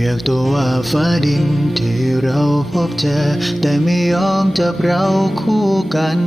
อยากตัวว่าฟ้าดินที่เราพบเจอ แต่ไม่ยอมจับเราคู่กัน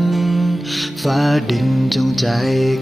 ฟ้าดินจงใจ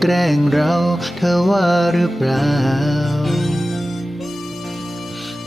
แกล้งเรา เธอว่าหรือเปล่า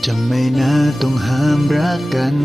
จะไม่น่าต้องห้ามรักกัน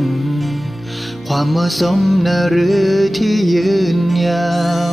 ความเหมาะสมนะหรือที่ยืนยาว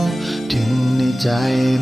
ถึงในใจ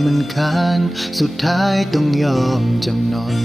มันค้าน สุดท้ายต้องยอมจำนน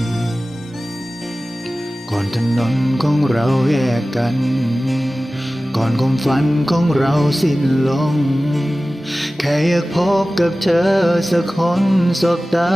อนถนนของเราแยกกัน ก่อนความฝันของเราสิ้นลง แค่อยากพบกับเธอสักคนสบตา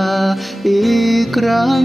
อีกครั้ง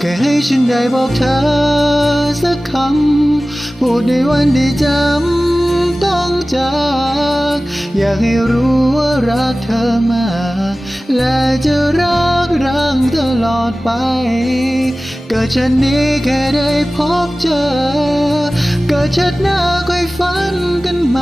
แค่ให้ฉันได้บอกเธอสักคำ พูดในวันที่จำต้องจาก อยากให้รู้ว่ารักเธอมา และจะรักรังตลอดไป เกิดฉันนี้แค่ได้พบเจอ เกิดชัดหน้าค่อยฝันกันไหม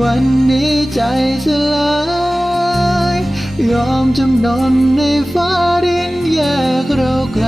วันนี้ใจสลาย ยอมจำนนในฟ้าดินแยกเราไกล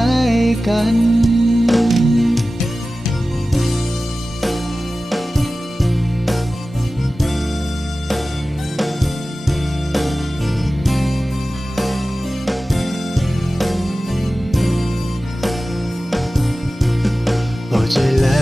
กัน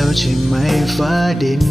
แล้วใช่ไหมฟ้าดิน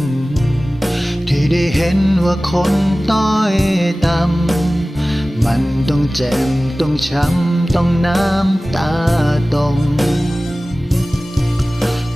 ที่ได้เห็นว่าคนต้อยต่ำมันต้องเจ็บต้องช้ำต้องน้ำตาตรง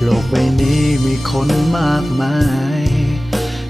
โลกใบนี้มีคนมากมาย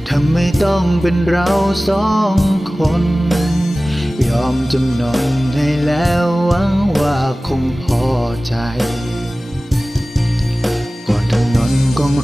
ทำไมต้องเป็นเราสองคน ยอมจำนนให้แล้วหวังว่าคงพอใจ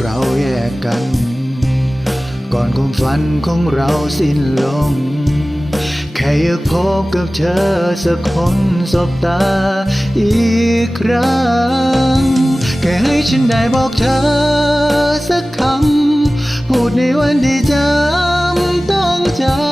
เราแยกกัน ก่อนความฝันของเราสิ้นลง แค่อยากพบกับเธอสักคนสบตาอีกครั้ง แค่ให้ฉันได้บอกเธอสักคำ พูดในวันที่จำต้องจา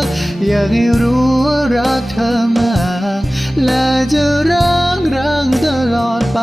กอยากให้รู้ว่ารักเธอมากและจะรักรังตลอดไป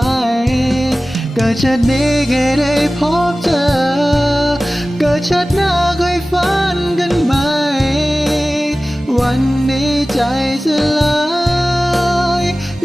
ดชาตินี้แค่ได้พบเธอ เกิดชาติหน้าค่อยฝันกันไหมวันนี้ใจสลาย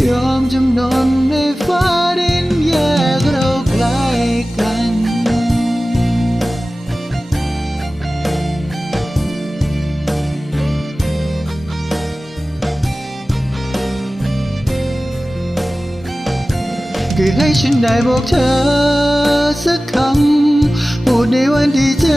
ยอมจำนน คือให้ฉันได้บอกเธอสักคำ พูดในวันที่จ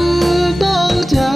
ำต้องจา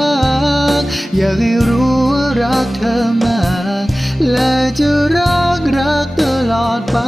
กอยากให้รู้ว่ารักเธอมาก และจะรักรักตลอดไป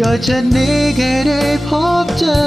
ก็ชาตินี้แค่ได้พบเจอ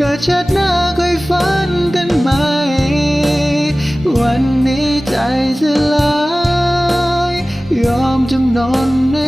ก็ชาติหน้าค่อยฝันกันไหม วันนี้ใจสลาย ยอมจำนนใน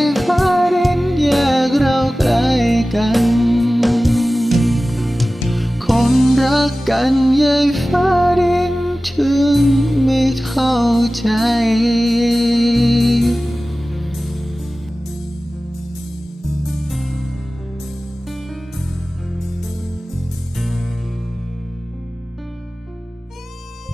กกันยายฟ้าดินถึงไม่เข้าใจ